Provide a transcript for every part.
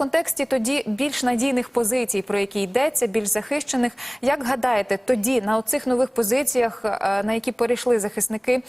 контексті тоді більш надійних позицій, про які йдеться, більш захищених. Як гадаєте, тоді на оцих нових позиціях, е, на які перейшли захисники е,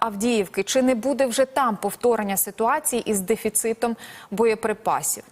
Авдіївки, чи не буде вже там повторення ситуації із дефіцитом боєприпасів?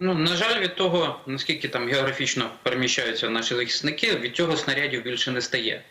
Ну, на жаль, від того, наскільки там географічно переміщаються наші захисники, від цього снарядів більше не стає.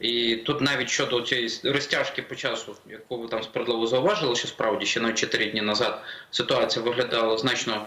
І тут навіть щодо цієї розтяжки по часу, яку ви там справедливо зауважили, що справді ще навіть 4 дні назад ситуація виглядала значно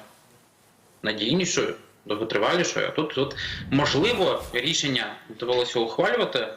надійнішою, довготривалішою. А тут, тут можливо рішення довелося ухвалювати,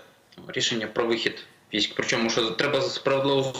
рішення про вихід військ. Причому що треба справедливо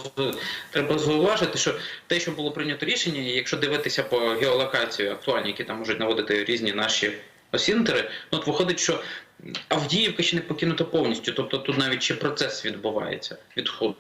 треба зауважити, що те, що було прийнято рішення, якщо дивитися по геолокації актуальні, які там можуть наводити різні наші осінтери, ну от виходить, що Авдіївка ще не покинута повністю, тобто тут навіть ще процес відбувається відходу.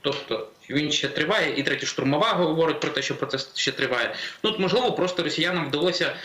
Тобто він ще триває, і третя штурмова говорить про те, що процес ще триває. Ну от можливо, просто росіянам вдалося.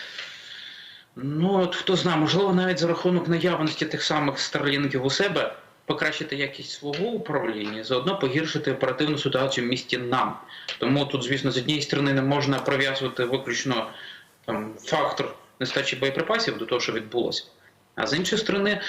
Ну, от хто знає, можливо, навіть за рахунок наявності тих самих старлінгів у себе покращити якість свого управління, заодно погіршити оперативну ситуацію в місті нам. Тому тут, звісно, з однієї сторони не можна прив'язувати виключно там, фактор нестачі боєприпасів до того, що відбулося. А з іншої сторони,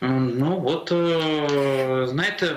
ну от е, знаєте,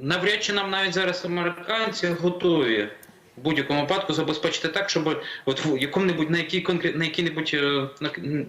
навряд чи нам навіть зараз американці готові в будь-якому випадку забезпечити так, щоб от в якому-небудь на якій конкрет на якій-небудь е,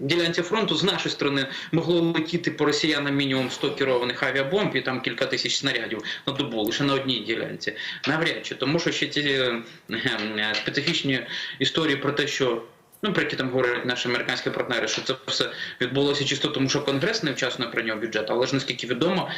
ділянці фронту з нашої сторони могло летіти по росіянам мінімум 100 керованих авіабомб і там кілька тисяч снарядів на добу лише на одній ділянці. Навряд чи тому, що ще ті е, е, специфічні історії про те, що Ну, про які там говорять наші американські партнери, що це все відбулося чисто тому, що Конгрес невчасно прийняв бюджет, але ж наскільки відомо,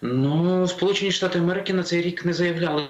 ну Сполучені Штати Америки на цей рік не заявляли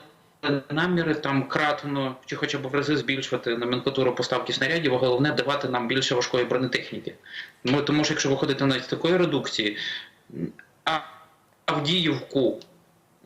наміри там кратно чи хоча б в рази збільшувати номенклатуру поставки снарядів, а головне давати нам більше важкої бронетехніки. Тому що якщо виходити навіть з такої редукції, Авдіївку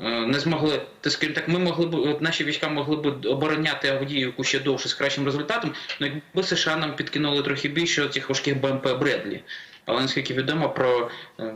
не змогли, то скажімо так, ми могли б наші війська могли б обороняти Авдіївку ще довше з кращим результатом, ну якби США нам підкинули трохи більше цих важких БМП Бредлі. Але наскільки відомо про е,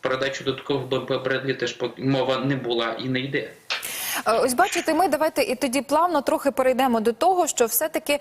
передачу додаткових БМП Бредлі теж мова не була і не йде. Е, Ось бачите, ми давайте і тоді плавно трохи перейдемо до того, що все-таки,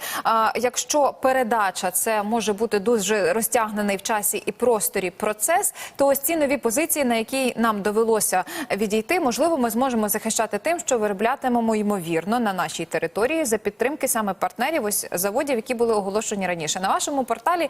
якщо передача це може бути дуже розтягнений в часі і просторі процес, то ось ці нові позиції, на які нам довелося відійти, можливо, ми зможемо захищати тим, що вироблятимемо ймовірно на нашій території за підтримки саме партнерів, ось заводів, які були оголошені раніше. На вашому порталі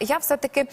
я все-таки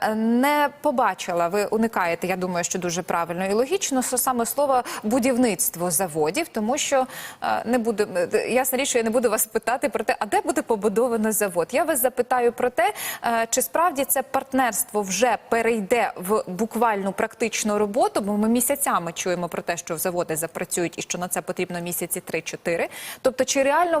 е, не побачила. Ви уникаєте, я думаю, що дуже правильно і логічно со- саме слово будівництво заводів, тому що е, не буду е, ясна річ, я не буду вас питати про те, а де буде побудовано завод. Я вас запитаю про те, е, чи справді це партнерство вже перейде в буквальну практичну роботу, бо ми місяцями чуємо про те, що заводи запрацюють і що на це потрібно місяці 3-4. Тобто, чи реально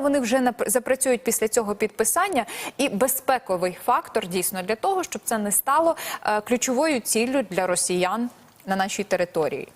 вони вже запрацюють після цього підписання, і безпековий фактор дійсно для того, щоб це не стало е, ключовою ціллю для росіян на нашій території.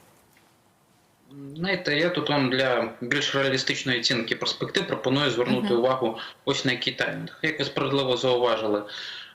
Знаєте, я тут вам для більш реалістичної оцінки перспектив пропоную звернути увагу ось на який таймінг. Як ви справедливо зауважили,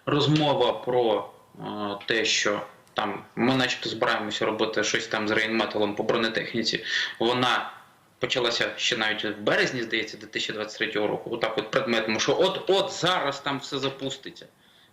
розмова про е, те, що там ми, начебто, збираємося робити щось там з рейнметалом по бронетехніці, вона. Почалася ще навіть в березні, здається, 2023 року. Отак, от предметно, що от от зараз там все запуститься.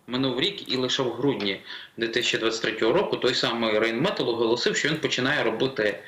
Минув рік, і лише в грудні 2023 року той самий Рейнметал оголосив, що він починає робити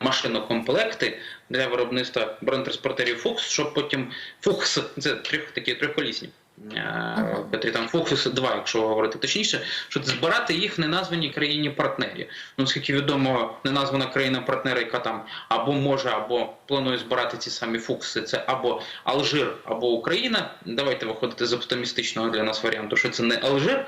машинокомплекти для виробництва бронетранспортерів Фукс, щоб потім Фукс, це трьох такі трьохколісні. Е, там Фокус 2, якщо говорити точніше, що збирати їх в неназваній країні партнері. Ну, оскільки відомо, неназвана країна партнера, яка там або може, або планує збирати ці самі фукси, це або Алжир, або Україна. Давайте виходити з оптимістичного для нас варіанту, що це не Алжир,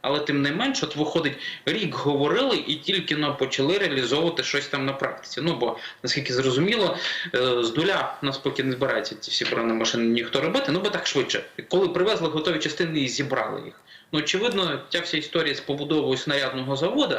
але тим не менш, от виходить, рік говорили і тільки но почали реалізовувати щось там на практиці. Ну бо наскільки зрозуміло, е, з нуля нас поки не збирається ці всі бронемашини ніхто робити, ну бо так швидше. Коли привезли готові частини і зібрали їх. Ну очевидно, ця вся історія з побудовою снарядного заводу.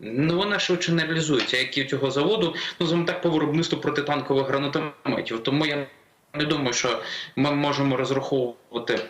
Ну, вона швидше не реалізується, як і цього заводу, ну скажімо так, по виробництву протитанкових гранатометів. Тому я не думаю, що ми можемо розраховувати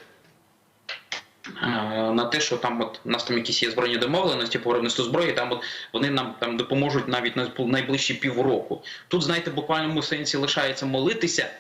на те, що там от у нас там якісь є збройні домовленості по виробництву зброї, там от вони нам там допоможуть навіть на найближчі півроку. Тут, знаєте, в буквальному сенсі лишається молитися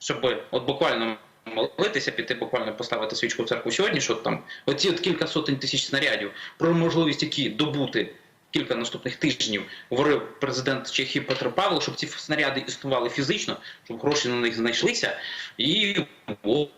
щоб от буквально молитися, піти буквально поставити свічку в церкву сьогодні, що там оці от кілька сотень тисяч снарядів про можливість які добути кілька наступних тижнів говорив президент Чехії Петро Павло, щоб ці снаряди існували фізично, щоб гроші на них знайшлися, і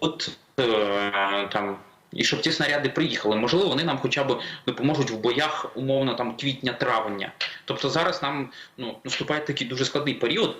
от е, там. І щоб ці снаряди приїхали, можливо, вони нам хоча б допоможуть в боях умовно там квітня-травня. Тобто зараз нам ну, наступає такий дуже складний період,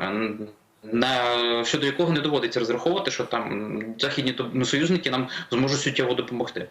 е, на щодо якого не доводиться розраховувати, що там західні союзники нам зможуть суттєво допомогти.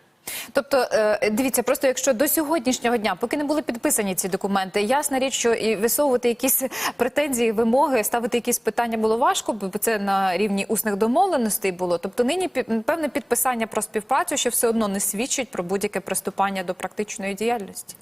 Тобто, е, дивіться, просто якщо до сьогоднішнього дня, поки не були підписані ці документи, ясна річ, що і висовувати якісь претензії, вимоги, ставити якісь питання було важко, бо це на рівні усних домовленостей було. Тобто, нині певне підписання про співпрацю, що все одно не свідчить про будь-яке приступання до практичної діяльності.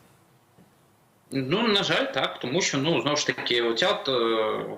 Ну, на жаль, так, тому що ну знову ж таки, оця е,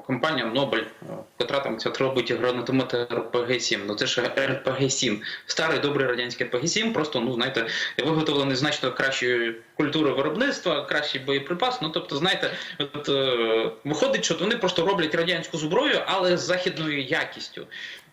компанія Нобель, е, котра там ця робить гранатомети РПГ-7, ну це ж РПГ-7, старий добрий радянський РПГ-7, просто ну знаєте, виготовлений значно кращої культури виробництва, кращий боєприпас. Ну тобто, знаєте, от, е, виходить, що вони просто роблять радянську зброю, але з західною якістю.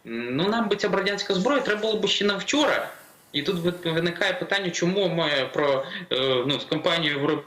Ну нам би ця радянська зброя треба було б ще на вчора. І тут виникає питання, чому ми про е, ну, з компанією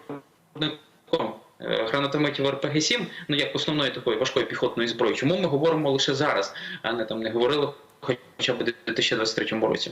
е, гранатометів РПГ-7, ну як основної такої важкої піхотної зброї, чому ми говоримо лише зараз, а не там не говорили хоча б у 2023 році?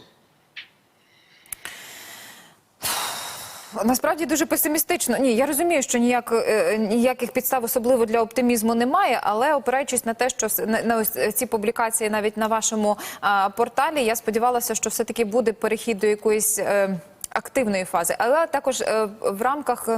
Насправді дуже песимістично. Ні, я розумію, що ніяк, е, ніяких підстав особливо для оптимізму немає, але опираючись на те, що на, ось ці публікації навіть на вашому а, порталі, я сподівалася, що все-таки буде перехід до якоїсь е, активної фази. Але також е, в рамках.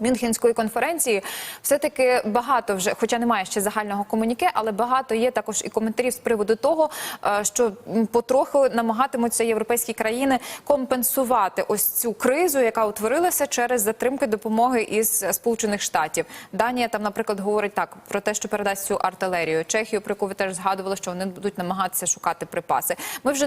Мюнхенської конференції все-таки багато вже, хоча немає ще загального комуніке, але багато є також і коментарів з приводу того, е, що потроху намагатимуться європейські країни компенсувати ось цю кризу, яка утворилася через затримки допомоги із Сполучених Штатів. Данія там, наприклад, говорить так про те, що передасть цю артилерію. Чехію, про яку ви теж згадували, що вони будуть намагатися шукати припаси. Ми вже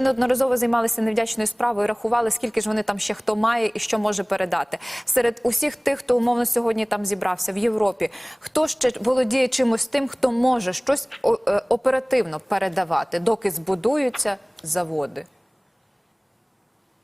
неодноразово займалися невдячною справою, рахували, скільки ж вони там ще хто має і що може передати. Серед усіх тих, хто умовно сьогодні там зібрався в Європі, хто ще володіє чимось тим, хто може щось е, оперативно передавати, доки збудуються заводи.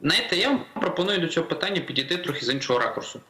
Знаєте, я вам пропоную до цього питання підійти трохи з іншого ракурсу.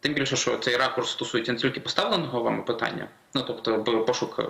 Тим більше, що цей ракурс стосується не тільки поставленого вами питання, ну тобто пошук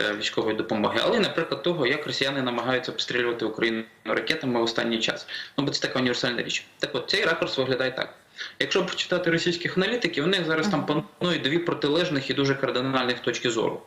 е, військової допомоги, але й, наприклад, того, як росіяни намагаються обстрілювати Україну ракетами в останній час. Ну, бо це така універсальна річ. Так от цей ракурс виглядає так. Якщо почитати російських аналітиків, у них зараз там панують дві протилежних і дуже кардинальних точки зору.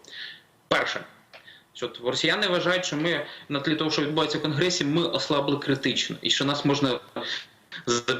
Перше, що от росіяни вважають, що ми на тлі того, що відбувається в Конгресі, ми ослабли критично, і що нас можна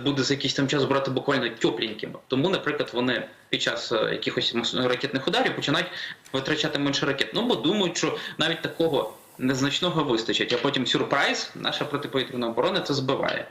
буде за якийсь там час брати буквально тепленькими. Тому, наприклад, вони під час е, якихось ракетних ударів починають витрачати менше ракет. Ну бо думають, що навіть такого незначного вистачить, а потім сюрприз, наша протиповітряна оборона це збиває.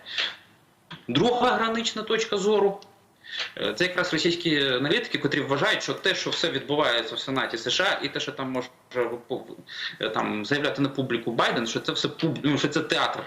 Друга гранична точка зору. е, Це якраз російські аналітики, котрі вважають, що те, що все відбувається в Сенаті США, і те, що там може е, там заявляти на публіку Байден, що це все ну, що це театр.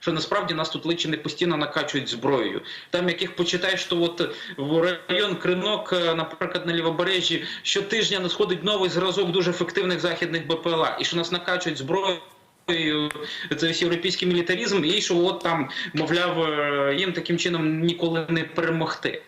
Що насправді нас тут личі не постійно накачують зброєю. Там яких почитаєш, що от в район Кринок, е, наприклад, на лівобережжі, щотижня надходить новий зразок дуже ефективних західних БПЛА, і що нас накачують зброєю. Це весь європейський мілітаризм, і що от там, мовляв, е, їм таким чином ніколи не перемогти.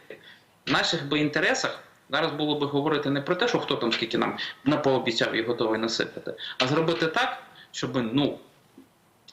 В наших би інтересах зараз було би говорити не про те, що хто там скільки нам пообіцяв і готовий насипати, а зробити так, щоб ну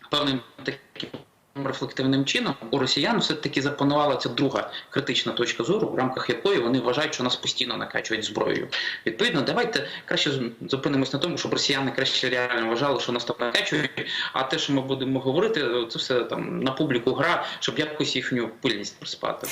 певним таким рефлективним чином у росіян все-таки запанувала ця друга критична точка зору, в рамках якої вони вважають, що нас постійно накачують зброєю. Відповідно, давайте краще зупинимось на тому, щоб росіяни краще реально вважали, що нас там накачують, а те, що ми будемо говорити, це все там на публіку гра, щоб якось їхню пильність приспати.